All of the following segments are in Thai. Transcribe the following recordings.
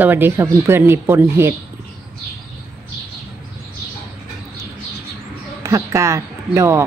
สวัสดีค่ะเพื่อนๆนี่ปนเห็ดผักกาดดอก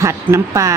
ผัดน้ำปลา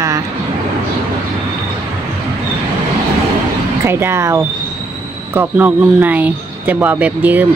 ไข่ดาว กรอบนอกนุ่มใน จะบอกแบบยืม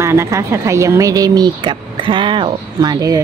มานะคะ ถ้าใครยังไม่ได้มีกับข้าวมาเด้อ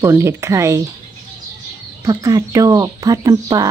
ป่นเห็ดไข่ผักกาดดอกพัดน้ำปลา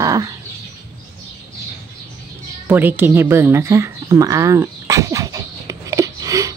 บได้กินให้เบิ่งนะคะเอามาอ้าง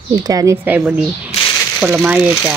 ยายจานี่ใส่บดีผลไม้ยายจา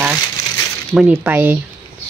เมื่อนี้ไป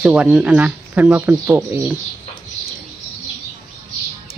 สวนอะนะเพิ่นว่าเพิ่นปลูกเอง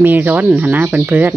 เมร้อนหนนะเพื่อนเพื่อน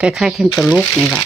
คล้ายๆแคนตาลูกนี่แหละ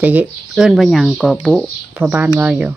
จะเอื้อนว่าหยังก็บุพอบ้านว่าอยู่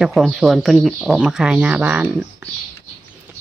จ้าของสวนเพิ่นออกมาขายหน้าบ้าน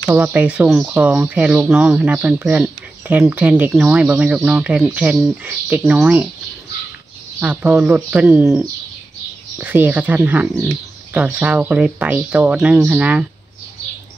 เพราะว่าไปส่งของแทนลูกน้องนะเพื่อนเพื่อนแทนแทนเด็กน้อยบอกเป็นลูกน้องแทนแทนเด็กน้อย อ่าพอรถเพิ่นเสียกระทันหันตอนเช้าก็เลยไปต่อหนึ่งนะ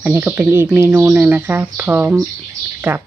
อันนี้ก็เป็นอีกเมนูหนึ่งนะคะ พร้อมกับ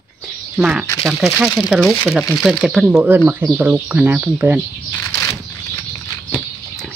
หมากอย่างคล้ายๆแคนตาลูกเป็นแบเพื่อนๆแต่เพิ่นโบเอิญมาแคนตาลูกนนะเพื่อนๆ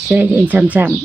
แช่เย็นซ้ำๆ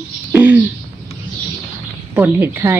ป่นเห็ดไข่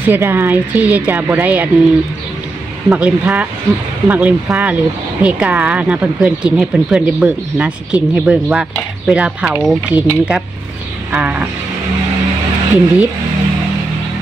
เสียดายที่ยายจาบ่ได้อันหมักลิมฟ้าหมักลิมฟ้าหรือเพกานะเพื่อนๆกินให้เพื่อนๆได้เบิ่งนะสิกินให้เบิ่งว่า เวลาเผากินกับ อ่า กินดิบ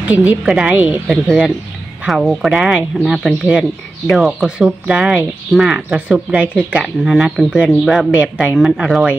กินดิบก็ได้เพื่อนๆเผาก็ได้นะเพื่อนๆ ดอกก็ซุปได้หมากก็ซุปได้คือกันนะนะเพื่อนๆว่าแบบใดมันอร่อย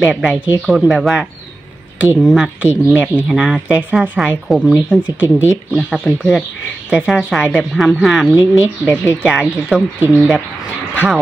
แบบใดที่คนแบบว่ากินมักกินแบบนี้นะแต่ถ้าสายขมนี่เพิ่งจะกินดิบนะคะเพื่อนๆแต่ถ้าสายแบบห้ามห้ามๆนิดๆแบบวิจาร์จะต้องกินแบบเผา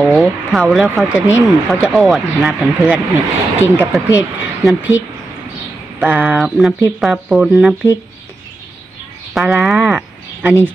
เผาแล้วเขาจะนิ่มเขาจะอ่อนนะเพื่อนๆกินกับประเภทน้ำพริกน้ำพริกปลาปนน้ำพริกปลาร้าอันนี้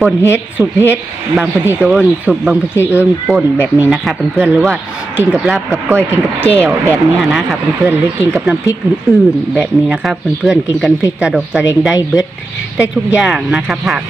ป่นเฮ็ดสุดเฮ็ดบางพื้นที่ก็เอิ้นสุดบางพื้นที่เอิ้นป่นแบบนี้นะคะเพื่อนๆหรือว่ากินกับลาบกับก้อยกินกับแจ่วแบบนี้นะคะเพื่อนๆหรือกินกับน้ำพริกอื่น ๆ แบบนี้นะคะเพื่อนๆกินกันพริกตาดกตะเดงได้เบิดได้ทุกอย่างนะคะผัก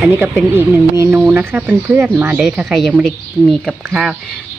อันนี้ก็เป็นอีกหนึ่งเมนูนะคะเพื่อนๆมาได้ถ้าใครยังไม่ได้มีกับข้าว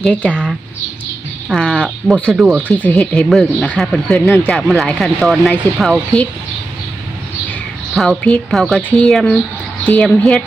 ยายจ๋าอ่าบทสะดวกที่จะเฮ็ดให้เบิ่งนะคะเพื่อนๆเนื่องจากมันหลายขั้นตอนในสิเผาพริก เผาพริกเผากระเทียม เตรียมเฮ็ด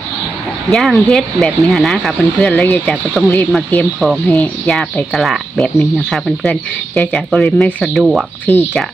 ย่างเฮ็ดแบบนี้นะค่ะเพื่อนๆแล้วยายจ๋าก็ต้องรีบมาเตรียมของให้ย่าไปตลาดแบบนี้นะคะ เพื่อนๆยายจ๋าก็เลยไม่สะดวกที่จะ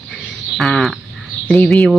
อ่ารีวิว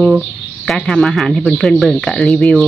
การทำอาหารให้เพื่อนๆเบิ่งกับรีวิว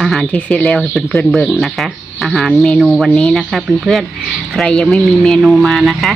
อาหารที่เสร็จแล้วให้เพื่อนๆเบิ่งนะคะ อาหารเมนูวันนี้นะคะ เพื่อนๆใครยังไม่มีเมนูมานะคะ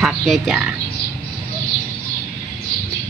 ผักยายจ๋า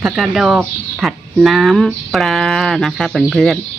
ผักกาดดอกผัดน้ำปลานะคะเพื่อนๆ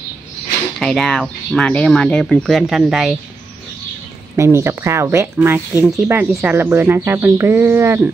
ไข่ดาว มาเด้อมาเด้อเพื่อนๆท่านใด ไม่มีกับข้าวแวะ มากินที่บ้านอีสานระเบิดนะคะเพื่อนๆ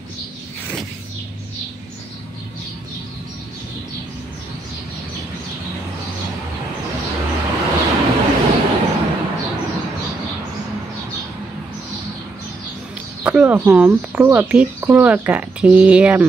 ครัวหอมครัวพริกครัวกระเทียม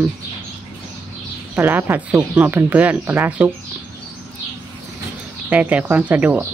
ปลาร้าผัดสุกเนาะเพื่อนๆปลาร้าสุก แต่แต่ความสะดวก